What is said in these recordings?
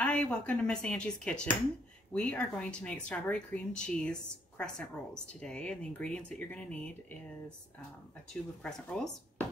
Hi, welcome to Miss Angie's Kitchen. We are going to make strawberry cream cheese crescent rolls today and the ingredients that you're going to need is um, a tube of crescent rolls. You're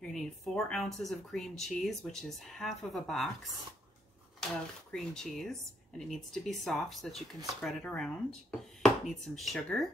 going to need four ounces of cream cheese, which is half of a box of cream cheese and it needs to be soft so that you can spread it around. You need some sugar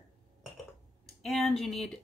and you need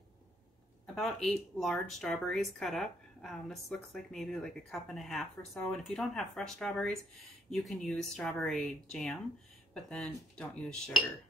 about eight large strawberries cut up. Um, this looks like maybe like a cup and a half or so. And if you don't have fresh strawberries, you can use strawberry jam, but then don't use sugar.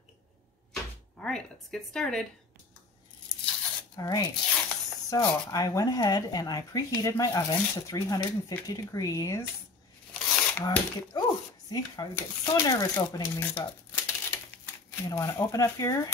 All right, let's get started. All right, so I went ahead and I preheated my oven to 350 degrees. Oh, get, oh, see you get so nervous opening these up. You're gonna wanna open up your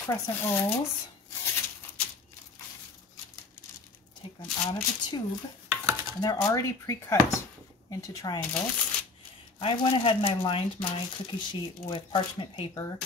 crescent rolls. Take them out of the tube and they're already pre-cut into triangles. I went ahead and I lined my cookie sheet with parchment paper.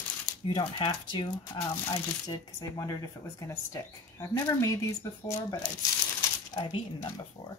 You don't have to. Um, I just did because I wondered if it was going to stick. I've never made these before, but I've, I've eaten them before.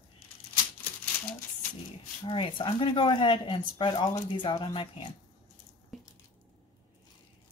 Let's see. All right, so I'm going to go ahead and spread all of these out on my pan.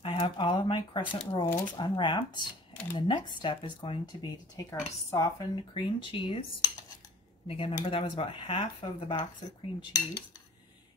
I have all of my crescent rolls unwrapped. And the next step is going to be to take our softened cream cheese and again, remember that was about half of the box of cream cheese.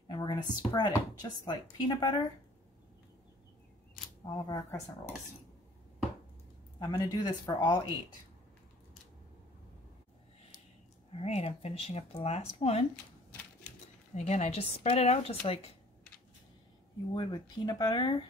And we're going to spread it just like peanut butter. All of our crescent rolls. I'm going to do this for all eight. All right, I'm finishing up the last one. And again, I just spread it out just like you would with peanut butter.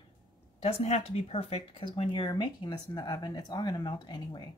Doesn't have to be perfect because when you're making this in the oven, it's all going to melt anyway.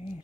Okay.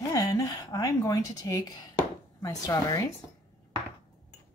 Then I'm going to take my strawberries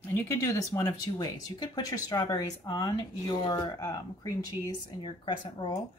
and you could do this one of two ways. You could put your strawberries on your um, cream cheese and your crescent roll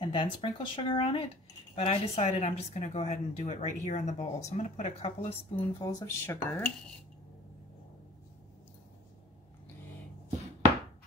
and then sprinkle sugar on it. But I decided I'm just going to go ahead and do it right here in the bowl. So I'm going to put a couple of spoonfuls of sugar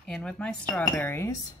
in with my strawberries.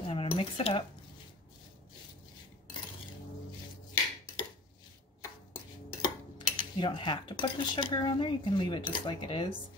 And I'm going to mix it up. You don't have to put the sugar on there. You can leave it just like it is.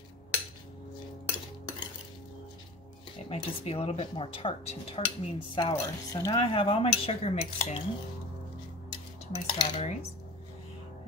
It might just be a little bit more tart, and tart means sour. So now I have all my sugar mixed in to my strawberries.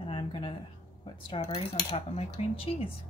And I'm going to put strawberries on top of my cream cheese.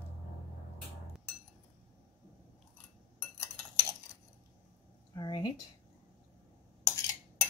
All right.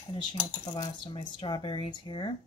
Finishing up with the last of my strawberries here.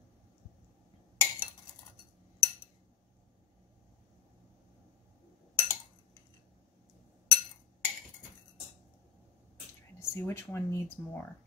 Trying to see which one needs more.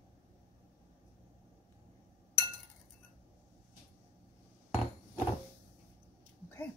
Okay.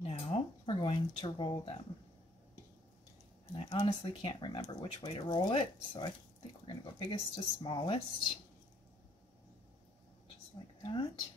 Now we're going to roll them. And I honestly can't remember which way to roll it, so I think we're going to go biggest to smallest. Just like that.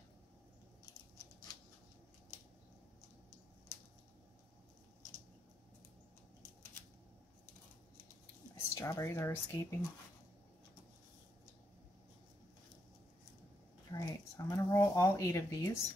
strawberries are escaping. All right, so I'm going to roll all eight of these.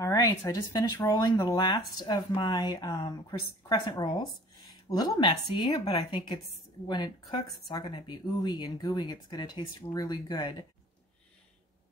All right, so I just finished rolling the last of my um, crescent rolls. A little messy, but I think it's when it cooks, it's all going to be ooey and gooey. It's going to taste really good.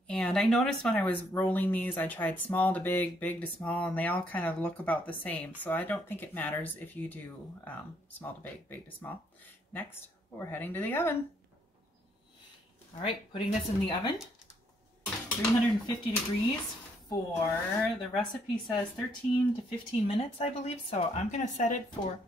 And I noticed when I was rolling these, I tried small to big, big to small, and they all kind of look about the same. So I don't think it matters if you do um, small to big, big to small. Next, we're heading to the oven. All right, putting this in the oven, 350 degrees for, the recipe says 13 to 15 minutes, I believe. So I'm gonna set it for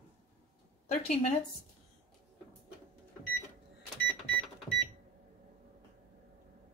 13 minutes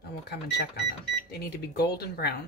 and we'll come and check on them. They need to be golden brown.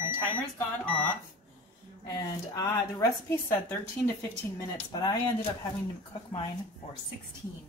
My timer's gone off and uh, the recipe said 13 to 15 minutes, but I ended up having to cook mine for 16.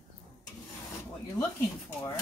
What you're looking for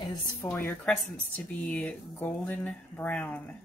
is for your crescents to be golden brown.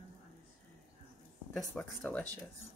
This looks delicious.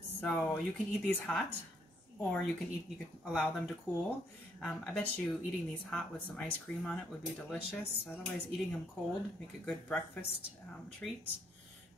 So you can eat these hot or you can eat. You can allow them to cool. Um, I bet you eating these hot with some ice cream on it would be delicious. Otherwise, eating them cold make a good breakfast um, treat,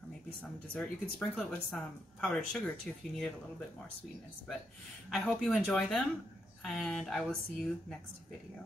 or maybe some dessert. You could sprinkle it with some powdered sugar too if you needed a little bit more sweetness. But I hope you enjoy them, and I will see you next video.